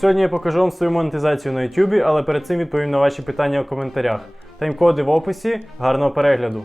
Сьогодні я покажу вам свою монетизацію на YouTube, але перед цим відповім на ваші питання у коментарях. Тайм-коди в описі. Гарного перегляду.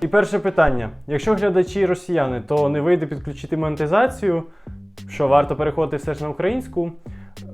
І перше питання: якщо глядачі росіяни, то не вийде підключити монетизацію, що варто переходити все ж на українську.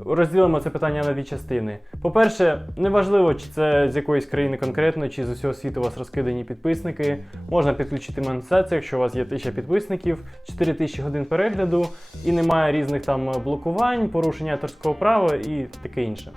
Розділимо це питання на дві частини. По-перше, неважливо, чи це з якоїсь країни конкретно, чи з усього світу у вас розкидані підписники. Можна підключити монетизацію, якщо у вас є 1000 підписників, 4000 годин перегляду і немає різних там блокувань, порушення авторського права і таке інше.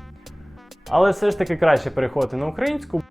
Але все ж таки краще переходити на українську.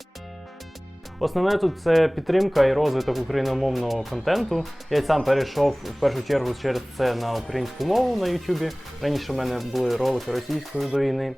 Основне тут це підтримка і розвиток україномовного контенту. Я сам перейшов в першу чергу через це на українську мову на Ютубі. Раніше в мене були ролики російською до війни.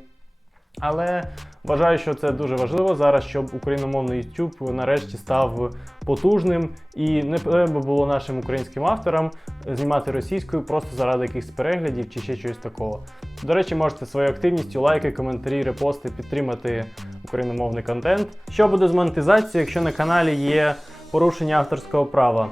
Але вважаю, що це дуже важливо зараз, щоб україномовний YouTube нарешті став потужним і не треба було нашим українським авторам знімати російською просто заради якихось переглядів чи ще чогось такого. До речі, можете своєю активністю, лайки, коментарі, репости підтримати україномовний контент. Що буде з монетизацією, якщо на каналі є порушення авторського права?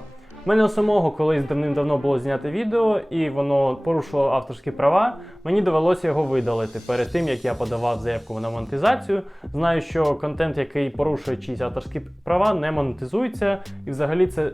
У мене у самого колись давним-давно було знято відео, і воно порушило авторські права. Мені довелося його видалити перед тим, як я подавав заявку на монетизацію. Знаю, що контент, який порушує чиїсь авторські права, не монетизується, і взагалі це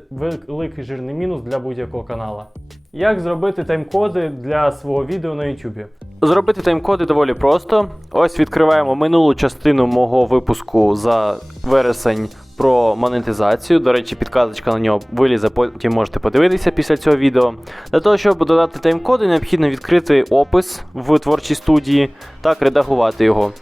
великий жирний мінус для будь-якого канала. Як зробити тайм-коди для свого відео на YouTube? Зробити тайм-коди доволі просто. Ось відкриваємо минулу частину мого випуску за вересень про монетизацію. До речі, підказочка на нього вилізе, потім можете подивитися після цього відео. Для того, щоб додати тайм-коди, необхідно відкрити опис в творчій студії, так редагувати його.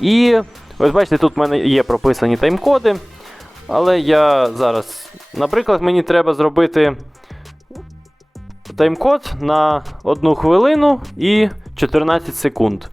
І ось бачите, тут в мене є прописані тайм-коди. Але я зараз, наприклад, мені треба зробити тайм-код на 1 хвилину і 14 секунд.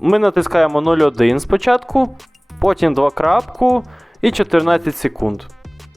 Ми натискаємо 0,1 спочатку, потім 2 крапку і 14 секунд.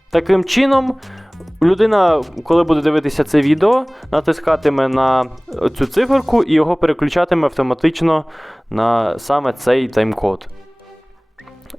Таким чином, людина, коли буде дивитися це відео, натискатиме на цю циферку і його переключатиме автоматично на саме цей тайм-код.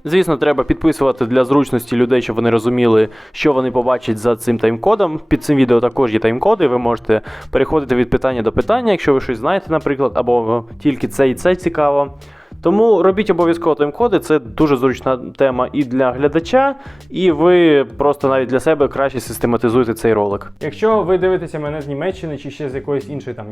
Звісно, треба підписувати для зручності людей, щоб вони розуміли, що вони побачать за цим тайм-кодом. Під цим відео також є тайм-коди, ви можете переходити від питання до питання, якщо ви щось знаєте, наприклад, або тільки це і це цікаво. Тому робіть обов'язково тайм-коди, це дуже зручна тема і для глядача, і ви просто навіть для себе краще систематизуєте цей ролик. Якщо ви дивитеся мене з Німеччини чи ще з якоїсь іншої там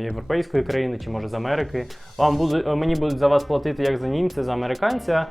європейської країни, чи може з Америки, вам буде, мені будуть за вас платити як за німця, за американця.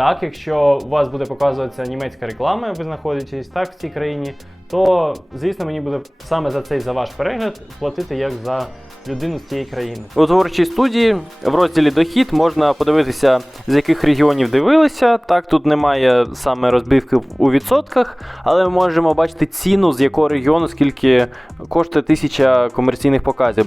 Так, якщо у вас буде показуватися німецька реклама, ви знаходитесь так в цій країні, то звісно мені буде саме за цей за ваш перегляд платити як за людину з цієї країни. У творчій студії в розділі дохід можна подивитися, з яких регіонів дивилися. Так, тут немає саме розбивки у відсотках, але ми можемо бачити ціну, з якого регіону, скільки коштує тисяча комерційних показів.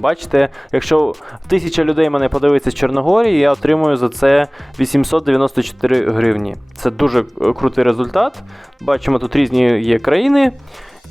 Бачите, якщо тисяча людей мене подивиться з Чорногорії, я отримую за це 894 гривні. Це дуже крутий результат. Бачимо, тут різні є країни.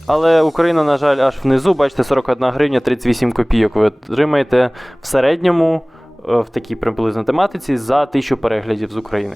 Але Україна, на жаль, аж внизу, бачите, 41 гривня 38 копійок. Ви отримаєте в середньому е, в такій приблизно тематиці за тисячу переглядів з України.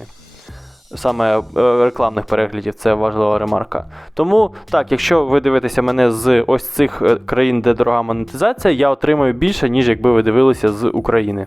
Саме е, рекламних переглядів, це важлива ремарка. Тому так, якщо ви дивитеся мене з ось цих е, країн, де дорога монетизація, я отримаю більше, ніж якби ви дивилися з України.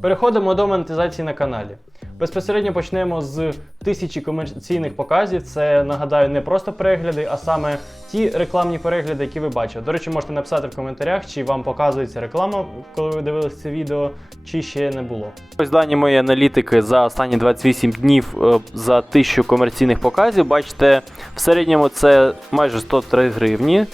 Переходимо до монетизації на каналі. Безпосередньо почнемо з тисячі комерційних показів. Це нагадаю не просто перегляди, а саме ті рекламні перегляди, які ви бачили. До речі, можете написати в коментарях, чи вам показується реклама, коли ви дивилися це відео, чи ще не було. Ось дані моєї аналітики за останні 28 днів е, за 1000 комерційних показів. Бачите, в середньому це майже 103 гривні,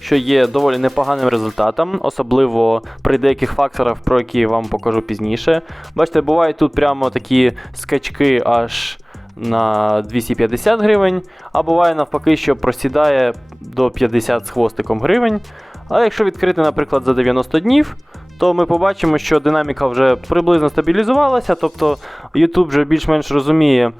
що є доволі непоганим результатом, особливо при деяких факторах, про які я вам покажу пізніше. Бачите, бувають тут прямо такі скачки аж на 250 гривень, а буває навпаки, що просідає до 50 з хвостиком гривень. Але якщо відкрити, наприклад, за 90 днів, то ми побачимо, що динаміка вже приблизно стабілізувалася, тобто YouTube вже більш-менш розуміє,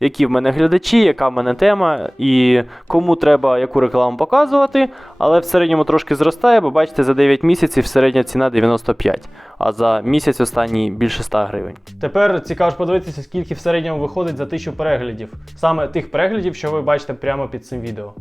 які в мене глядачі, яка в мене тема і кому треба яку рекламу показувати. Але в середньому трошки зростає, бо бачите, за 9 місяців середня ціна 95, а за місяць останній більше 100 гривень. Тепер цікаво ж подивитися, скільки в середньому виходить за 1000 переглядів. Саме тих переглядів, що ви бачите прямо під цим відео.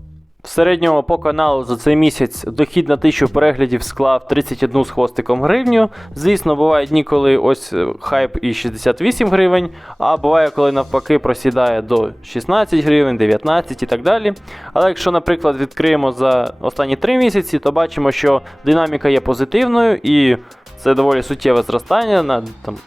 В середньому по каналу за цей місяць дохід на 1000 переглядів склав 31 з хвостиком гривню. Звісно, бувають дні, коли ось е, хайп і 68 гривень, а буває, коли навпаки просідає до 16 гривень, 19 і так далі. Але якщо, наприклад, відкриємо за останні 3 місяці, то бачимо, що динаміка є позитивною і це доволі суттєве зростання на там,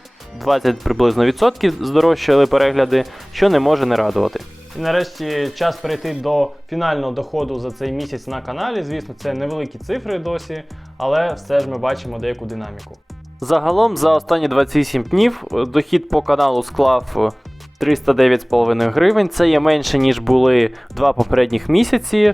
20 приблизно відсотків здорожчали перегляди, що не може не радувати. І нарешті час перейти до фінального доходу за цей місяць на каналі. Звісно, це невеликі цифри досі, але все ж ми бачимо деяку динаміку. Загалом за останні 28 днів е, дохід по каналу склав е, 309,5 гривень. Це є менше, ніж були два попередніх місяці.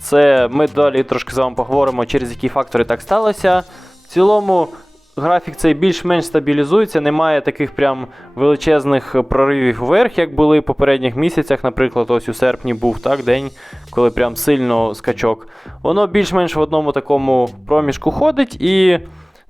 Це ми далі трошки з вами поговоримо, через які фактори так сталося. В цілому графік цей більш-менш стабілізується, немає таких прям величезних проривів вверх, як були в попередніх місяцях. Наприклад, ось у серпні був так день, коли прям сильно скачок. Воно більш-менш в одному такому проміжку ходить і.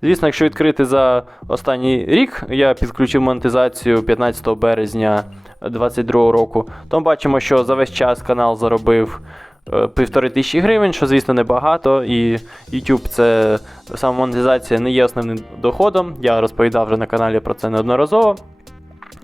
Звісно, якщо відкрити за останній рік, я підключив монетизацію 15 березня 2022 року, то ми бачимо, що за весь час канал заробив півтори тисячі гривень, що, звісно, небагато. І YouTube це сама монетизація не є основним доходом. Я розповідав вже на каналі про це неодноразово.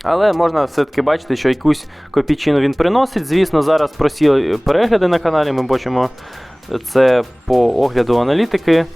Але можна все-таки бачити, що якусь копійчину він приносить. Звісно, зараз просіли перегляди на каналі. Ми бачимо це по огляду аналітики.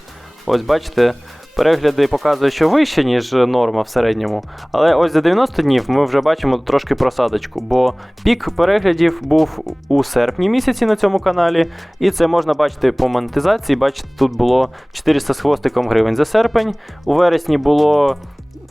Ось бачите, перегляди показують, що вище, ніж норма в середньому. Але ось за 90 днів ми вже бачимо трошки просадочку, бо пік переглядів був у серпні місяці на цьому каналі. І це можна бачити по монетизації. Бачите, тут було 400 з хвостиком гривень за серпень. У вересні було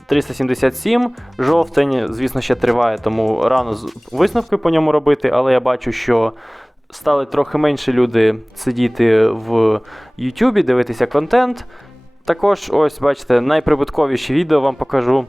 377. Жовтень, звісно, ще триває, тому рано висновки по ньому робити, але я бачу, що стали трохи менше люди сидіти в Ютубі, дивитися контент. Також, ось, бачите, найприбутковіші відео вам покажу.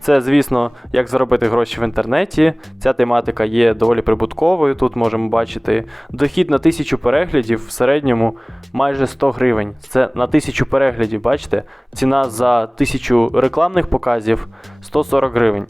Це, звісно, як заробити гроші в інтернеті. Ця тематика є доволі прибутковою. Тут можемо бачити дохід на 1000 переглядів в середньому майже 100 гривень. Це на 1000 переглядів, бачите? Ціна за 1000 рекламних показів 140 гривень.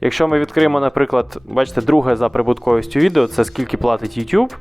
Якщо ми відкриємо, наприклад, бачите, друге за прибутковістю відео, це скільки платить YouTube.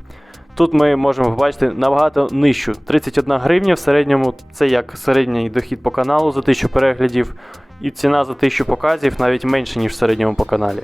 Тут ми можемо побачити набагато нижчу. 31 гривня в середньому це як середній дохід по каналу за 1000 переглядів, і ціна за 1000 показів навіть менше, ніж в середньому по каналі.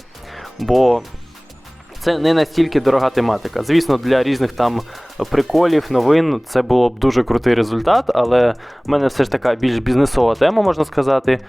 Бо це не настільки дорога тематика. Звісно, для різних там приколів, новин це було б дуже крутий результат, але в мене все ж така більш бізнесова тема, можна сказати.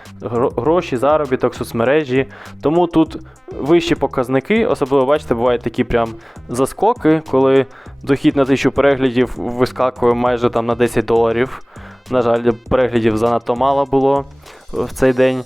Гроші, заробіток, соцмережі. Тому тут вищі показники, особливо бачите, бувають такі прям заскоки, коли дохід на 1000 переглядів вискакує майже там на 10 доларів. На жаль, переглядів занадто мало було в цей день.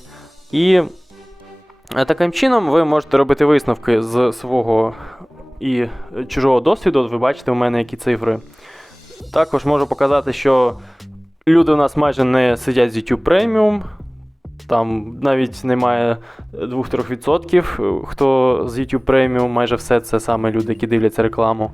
І таким чином ви можете робити висновки з свого і чужого досвіду. Ви бачите у мене які цифри. Також можу показати, що люди у нас майже не сидять з YouTube Premium. Там навіть немає 2-3%, хто з YouTube Premium, майже все це саме люди, які дивляться рекламу.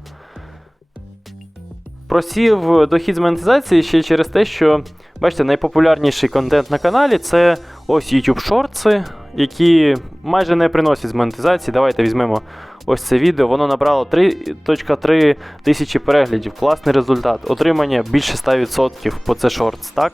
Просів дохід з монетизації ще через те, що, бачите, найпопулярніший контент на каналі це ось YouTube Shorts, які майже не приносять з монетизації. Давайте візьмемо ось це відео. Воно набрало 3.3 тисячі переглядів. Класний результат. Отримання більше 100% по це Shorts, так?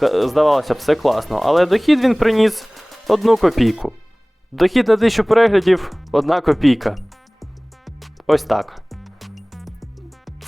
Здавалося б, все класно. Але дохід він приніс одну копійку. Дохід на 1000 переглядів одна копійка. Ось так.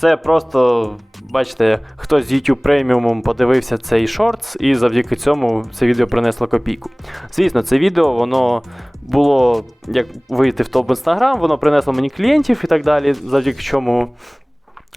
Це просто, бачите, хтось з YouTube преміумом подивився цей шортс, і завдяки цьому це відео принесло копійку. Звісно, це відео воно було як вийти в топ Instagram, воно принесло мені клієнтів і так далі, завдяки чому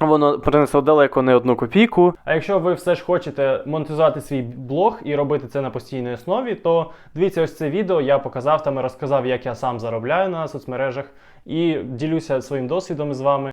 воно принесло далеко не одну копійку. А якщо ви все ж хочете монетизувати свій блог і робити це на постійній основі, то дивіться ось це відео. Я показав там і розказав, як я сам заробляю на соцмережах, і ділюся своїм досвідом з вами.